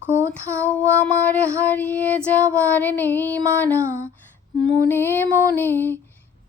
কোথাও আমার হারিয়ে যাবার নেই মানা। মনে মনে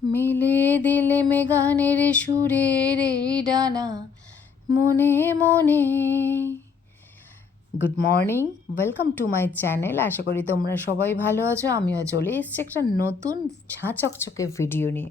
মিলে দিলে মেঘানের সুরের এই ডানা। মনে মনে good morning welcome to my channel আশা করি তোমরা সবাই ভালো আছো। আমিও চলে এসছি একটা নতুন ঝাঁ চকচকে ভিডিও নিয়ে।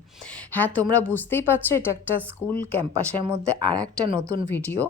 হ্যাঁ তোমরা বুঝতেই পারছ, এটা একটা স্কুল ক্যাম্পাসের মধ্যে আর একটা নতুন ভিডিও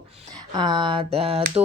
তো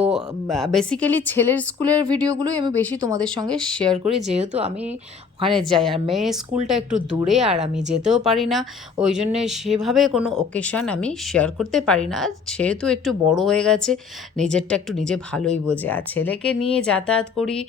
বেসিক্যালি ছেলের স্কুলের ভিডিওগুলোই আমি বেশি তোমাদের সঙ্গে শেয়ার করি। যেহেতু আমি ওখানে যাই। আর মেয়ে স্কুলটা একটু দূরে আর আমি যেতেও পারি না। ওই জন্যে সেভাবে কোনো ওকেশান আমি শেয়ার করতে পারি না। সেহেতু একটু বড় হয়ে গেছে। নিজেরটা একটু নিজে ভালোই বোঝে। আর ছেলেকে নিয়ে যাতায়াত করি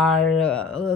আর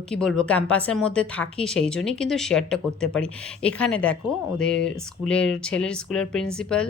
কি বলব, ক্যাম্পাসের মধ্যে থাকি সেই জন্যই কিন্তু শেয়ারটা করতে পারি। এখানে দেখো, ওদের স্কুলের, ছেলের স্কুলের প্রিন্সিপাল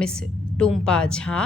মিস টুম্পা ঝা,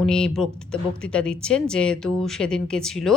উনি বক্তৃতা বক্তৃতা দিচ্ছেন। যেহেতু সেদিনকে ছিল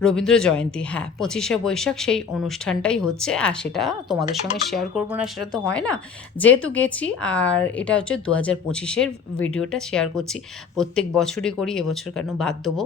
রবীন্দ্র জয়ন্তী। হ্যাঁ পঁচিশে বৈশাখ সেই অনুষ্ঠানটাই হচ্ছে, আর সেটা তোমাদের সঙ্গে শেয়ার করব না, সেটা তো হয় না। যেহেতু গেছি, আর এটা হচ্ছে দু হাজার পঁচিশের ভিডিওটা শেয়ার করছি। প্রত্যেক বছরই করি, এবছর কেন বাদ দেবো।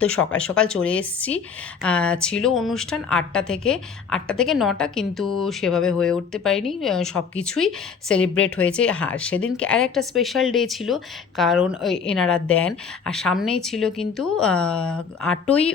তো সকাল সকাল চলে এসেছি। ছিল অনুষ্ঠান আটটা থেকে আটটা থেকে নটা কিন্তু সেভাবে হয়ে উঠতে পারিনি। সব কিছুই সেলিব্রেট হয়েছে। হ্যাঁ সেদিনকে আর একটা স্পেশাল ডে ছিল, কারণ এনারা দেন। আর সামনেই ছিল কিন্তু আটই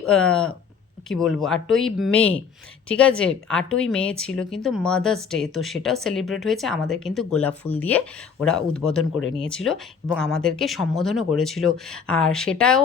কি বলব? আটই মে, ঠিক আছে? আটই মে ছিল কিন্তু মাদার্স ডে তো সেটাও সেলিব্রেট হয়েছে। আমাদের কিন্তু গোলাপ ফুল দিয়ে ওরা উদ্বোধন করে নিয়েছিল এবং আমাদেরকে সম্বোধনও করেছিল। আর সেটাও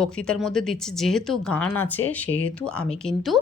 বক্তৃতার মধ্যে দিচ্ছে, যেহেতু গান আছে, সেহেতু আমি কিন্তু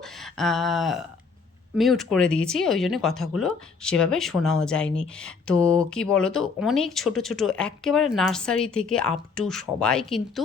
মিউট করে দিয়েছি। ওই জন্য কথাগুলো সেভাবে শোনাও যায়নি। তো কি বলো তো অনেক ছোট ছোট, একেবারে নার্সারি থেকে আপ টু সবাই কিন্তু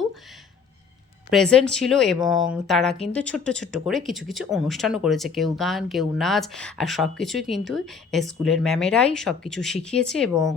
প্রেজেন্ট ছিল এবং তারা কিন্তু ছোট্ট ছোট্ট করে কিছু কিছু অনুষ্ঠানও করেছে। কেউ গান, কেউ নাচ আর সব কিছুই কিন্তু স্কুলের ম্যামেরাই সব কিছু শিখিয়েছে এবং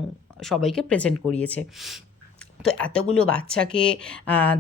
সবাইকে প্রেজেন্ট করিয়েছে। তো এতগুলো বাচ্চাকে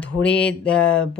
ধরে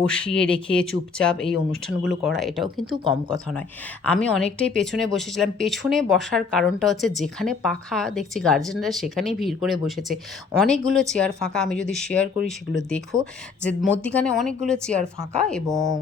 বসিয়ে রেখে চুপচাপ এই অনুষ্ঠানগুলো করা এটাও কিন্তু কম কথা নয়। আমি অনেকটাই পেছনে বসেছিলাম। পেছনে বসার কারণটা হচ্ছে যেখানে পাখা দেখছি গার্জেনরা সেখানেই ভিড় করে বসেছে। অনেকগুলো চেয়ার ফাঁকা, আমি যদি শেয়ার করি সেগুলো দেখো যে মধ্যিখানে অনেকগুলো চেয়ার ফাঁকা এবং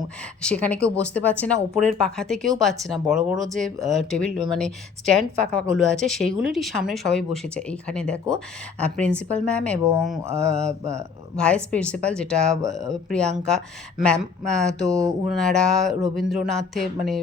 সেখানে কেউ বসতে পারছে না, ওপরের পাখাতে কেউ পাচ্ছে না। বড় বড় যে টেবিল মানে স্ট্যান্ড পাখাগুলো আছে, সেইগুলোরই সামনে সবাই বসেছে। এইখানে দেখো প্রিন্সিপাল ম্যাম এবং ভাইস প্রিন্সিপাল যেটা প্রিয়াঙ্কা ম্যাম তো ওনারা রবীন্দ্রনাথের মানে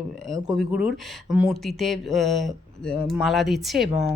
কবিগুরুর মূর্তিতে মালা দিচ্ছে এবং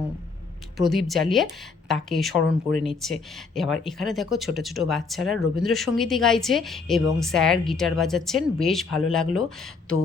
প্রদীপ জ্বালিয়ে তাকে স্মরণ করে নিচ্ছে। এবার এখানে দেখো ছোট ছোট বাচ্চারা রবীন্দ্রসঙ্গীতই গাইছে এবং স্যার গিটার বাজাচ্ছেন, বেশ ভালো লাগল। তো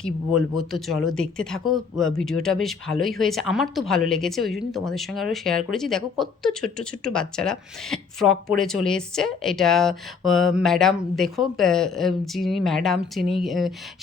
কি বলব, তো চলো দেখতে থাকো ভিডিওটা বেশ ভালোই হয়েছে। আমার তো ভালো লেগেছে, ওই জন্য তোমাদের সঙ্গে আরও শেয়ার করেছি। দেখো কত ছোট্ট ছোট্ট বাচ্চারা ফ্রক পরে চলে এসছে। এটা ম্যাডাম দেখো যিনি ম্যাডাম তিনি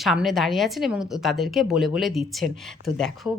সামনে দাঁড়িয়ে আছেন এবং তাদেরকে বলে বলে দিচ্ছেন। তো দেখো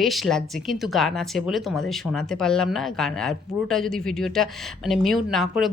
বেশ লাগছে। কিন্তু গান আছে বলে তোমাদের শোনাতে পারলাম না। গান আর পুরোটা যদি ভিডিওটা মানে মিউট না করে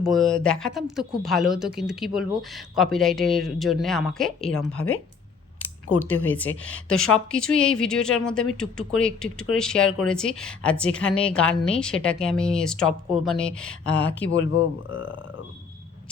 দেখাতাম তো খুব ভালো হতো। কিন্তু কি বলব কপিরাইটের জন্য আমাকে এরমভাবে করতে হয়েছে। তো সব কিছুই এই ভিডিওটার মধ্যে আমি টুকটুক করে, একটু একটু করে শেয়ার করেছি। আর যেখানে গান নেই, সেটাকে আমি স্টপ মানে কি বলব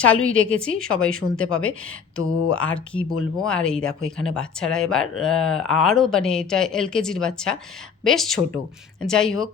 চালুই রেখেছি, সবাই শুনতে পাবে। তো আর কি বলব? আর এই দেখো, এখানে বাচ্চারা এবার আরও মানে এটা এলকেজির বাচ্চা, বেশ ছোট। যাই হোক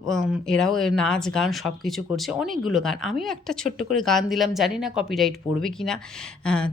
এরাও নাচ, গান সব কিছু করছে, অনেকগুলো গান। আমিও একটা ছোট্ট করে গান দিলাম, জানি না কপিরাইট পড়বে কি না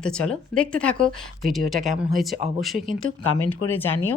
তো চলো, দেখতে থাকো। ভিডিওটা কেমন হয়েছে অবশ্যই কিন্তু কমেন্ট করে জানিও।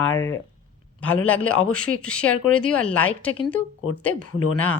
আর ভালো লাগলে অবশ্যই একটু শেয়ার করে দিও। আর লাইকটা কিন্তু করতে ভুলো না।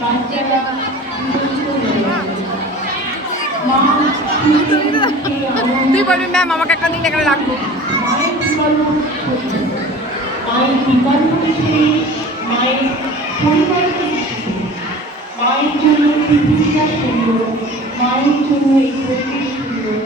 বাচ্চারা তুই বলবি ম্যাম আমাকে একটা দিন এখানে রাখব কিছু নেই, মায়ের পরিকল্পনা কিছু নেই। মায়ের জন্য পৃথিবীটা সুন্দর মায়ের জন্য এই পরিবেশ সুন্দর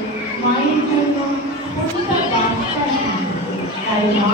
মায়ের জন্য প্রতিটা বাচ্চা তাই মা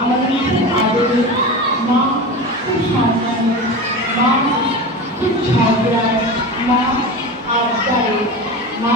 আমাদের খুব আদরের মা খুব সাবধানের মা খুব ঝগড়ায় মা আবদারে মা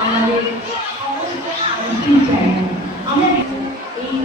আমাদের সমস্ত শান্তি না আমরা এই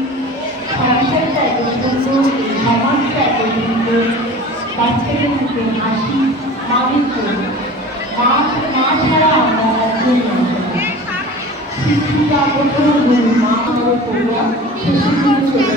সংসারটা এত সুন্দর এই সমাজটা এত সুন্দর বাচ্চাদের মুখে হাসি মায়ের জন্য মা মা ছাড়া আমরা চলে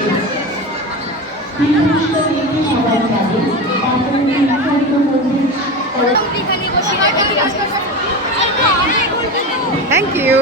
গেছে শিশুটা দেখে সবাই জানে তারপরে নির্ধারিত মধ্যে থ্যাংক ইউ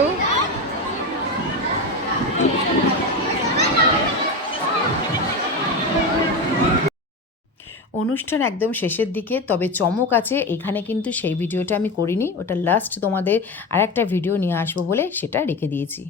অনুষ্ঠান একদম শেষের দিকে, তবে চমক আছে। এখানে কিন্তু সেই ভিডিওটা আমি করিনি। ওটা লাস্ট তোমাদের আর একটা ভিডিও নিয়ে আসব বলে সেটা রেখে দিয়েছি।